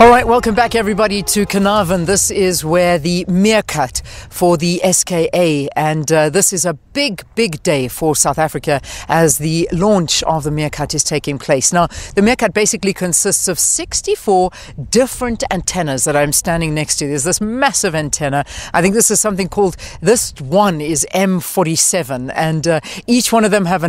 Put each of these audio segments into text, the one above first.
All right, welcome back, everybody, to Carnarvon. This is where the MeerKAT for the SKA, and uh, this is a big, big day for South Africa as the launch of the MeerKAT is taking place. Now, the MeerKAT basically consists of 64 different antennas that I'm standing next to. There's this massive antenna. I think this is something called, this one is M47, and uh, each one of them have a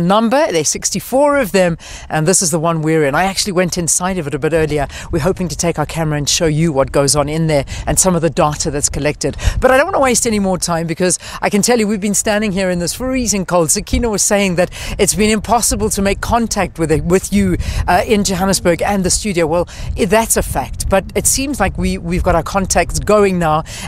number. There's 64 of them, and this is the one we're in. I actually went inside of it a bit earlier. We're hoping to take our camera and show you what goes on in there and some of the data that's collected. But I don't want to waste any more time because I can tell you we've been standing here in this freezing cold. Sakina was saying that it's been impossible to make contact with it, with you uh, in Johannesburg and the studio. Well, that's a fact, but it seems like we we've got our contacts going now,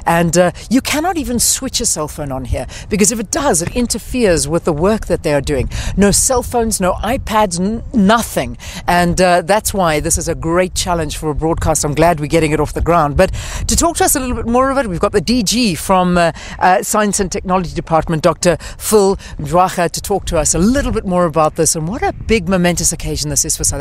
and uh, you cannot even switch a cell phone on here because if it does, it interferes with the work that they are doing. No cell phones, no iPads, nothing, and uh, that's why this is a great challenge for a broadcast. I'm glad we're getting it off the ground. But to talk to us a little bit more of it, we've got the DG from uh, uh, Science and Technology Department, Dr. Phil Mjwara, to talk to us a little bit more about this and what a big momentous occasion this is for South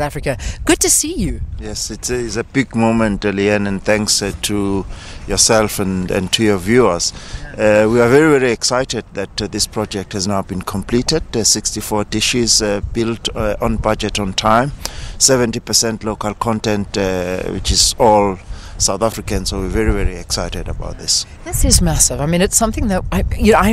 Africa. Good to see you. Yes, it is a big moment, Leanne, and thanks uh, to yourself and, and to your viewers. Uh, we are very, very excited that uh, this project has now been completed. Uh, 64 dishes uh, built uh, on budget, on time, 70% local content, uh, which is all South African, so we're very, very excited about this. This is massive. I mean, it's something that I, you know, I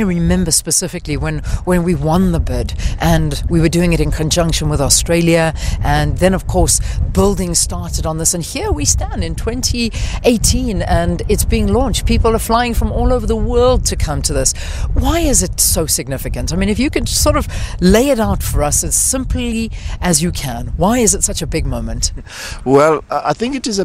remember specifically when, when we won the bid and we were doing it in conjunction with Australia. And then, of course, building started on this. And here we stand in 2018 and it's being launched. People are flying from all over the world to come to this. Why is it so significant? I mean, if you could sort of lay it out for us as simply as you can, why is it such a big moment? Well, I think it is a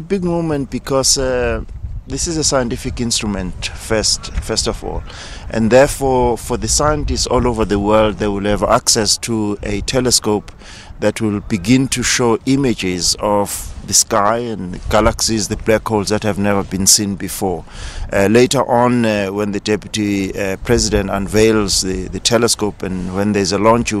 big moment because uh, this is a scientific instrument first, first of all, and therefore, for the scientists all over the world, they will have access to a telescope that will begin to show images of the sky and the galaxies, the black holes that have never been seen before. Uh, later on, uh, when the deputy uh, president unveils the, the telescope and when there's a launch, you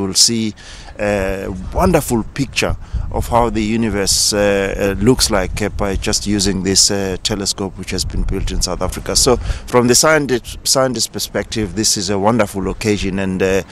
will see a wonderful picture of how the universe uh, uh, looks like uh, by just using this telescope which has been built in South Africa. So, from the scientist, scientist perspective, this is a wonderful occasion and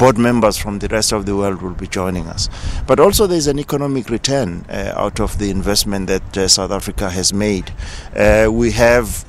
board members from the rest of the world will be joining us. But also, there's an economic return uh, out of the investment that uh, South Africa has made. Uh, we have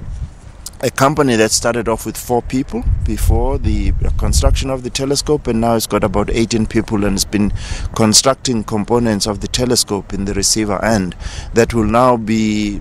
a company that started off with four people before the construction of the telescope, and now it's got about 18 people and it's been constructing components of the telescope in the receiver end that will now be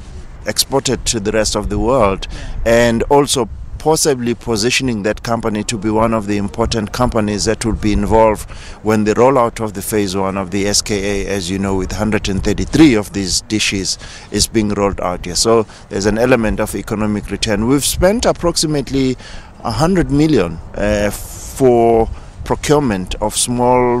exported to the rest of the world and also possibly positioning that company to be one of the important companies that will be involved when the rollout of the phase one of the SKA, as you know, with 133 of these dishes is being rolled out here. So there's an element of economic return. We've spent approximately 100 million uh, for procurement of small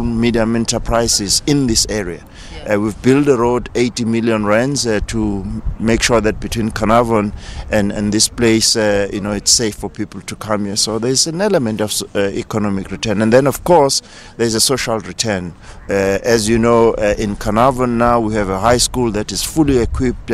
medium enterprises in this area. Uh, we've built a road 80 million rands uh, to make sure that between Carnarvon and, and this place, uh, you know, it's safe for people to come here. So there's an element of uh, economic return. And then, of course, there's a social return. Uh, as you know, uh, in Carnarvon now, we have a high school that is fully equipped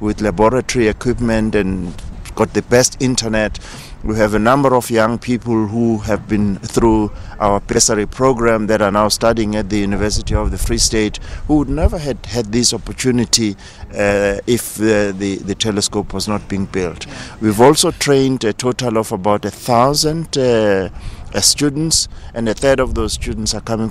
with laboratory equipment and got the best internet. We have a number of young people who have been through our bursary program that are now studying at the University of the Free State who would never had had this opportunity uh, if the, the, the, telescope was not being built. We've also trained a total of about a thousand uh, uh, students, and a third of those students are coming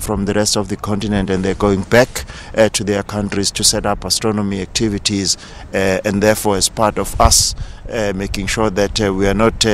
from the rest of the continent and they're going back uh, to their countries to set up astronomy activities, uh, and therefore, as part of us uh, making sure that uh, we are not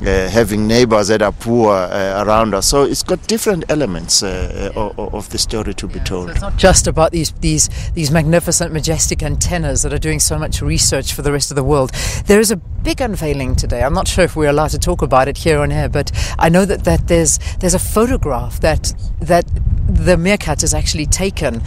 uh, uh, having neighbors that are poor uh, around us. So it's got different elements uh, of, of, the story to be told. So it's not just about these these these magnificent, majestic antennas that are doing so much research for the rest of the world. There is a big unveiling today. I'm not sure if we're allowed to talk about it here on air, but I know that, that there's there's a photograph that that the MeerKAT has actually taken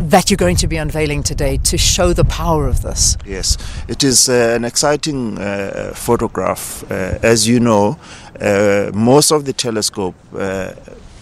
that you're going to be unveiling today to show the power of this. Yes, it is uh, an exciting uh, photograph. Uh, as you know, uh, most of the telescope uh,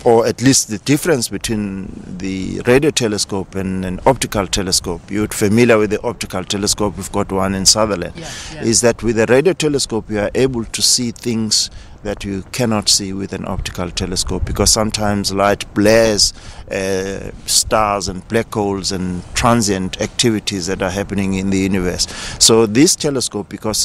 or at least the difference between the radio telescope and an optical telescope, you're familiar with the optical telescope, we've got one in Sutherland, Yeah, yeah. is that with a radio telescope you are able to see things that you cannot see with an optical telescope because sometimes light blares uh, stars and black holes and transient activities that are happening in the universe. So this telescope, because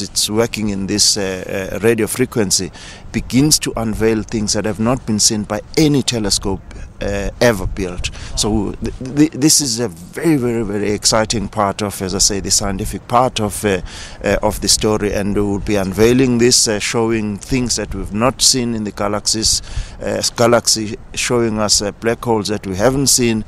it's working in this uh, uh, radio frequency, begins to unveil things that have not been seen by any telescope uh, ever built. So th- th- this is a very, very, very exciting part of, as I say, the scientific part of uh, uh, of the story, and we will be unveiling this, uh, showing things that we've not seen in the galaxies, uh, galaxy showing us uh, black holes that we haven't seen.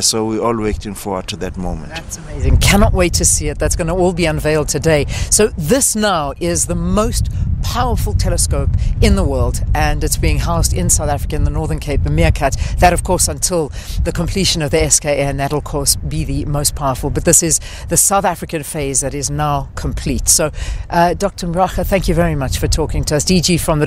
So we're all waiting forward to that moment. That's amazing. Cannot wait to see it. That's going to all be unveiled today. So, this now is the most powerful telescope in the world, and it's being housed in South Africa in the Northern Cape, the MeerKAT. That, of course, until the completion of the SKA, and that'll, of course, be the most powerful. But this is the South African phase that is now complete. So, uh, Dr. Mjwara, thank you very much for talking to us. DG from the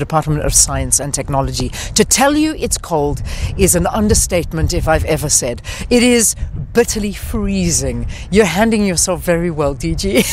Department of Science and Technology. To tell you it's cold is an understatement if I've ever said. It is bitterly freezing. You're handing yourself very well, DG.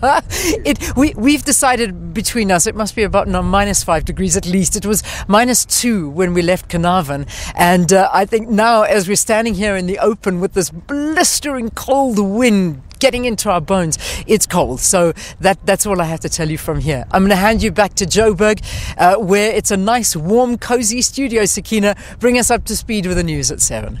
it, we, we've decided between us it must be about no, minus five degrees at least. It was minus two when we left Carnarvon. And uh, I think now, as we're standing here in the open with this blistering cold wind getting into our bones. It's cold. So that, that's all I have to tell you from here. I'm going to hand you back to Joburg, uh, where it's a nice, warm, cozy studio. Sakina, bring us up to speed with the news at 7.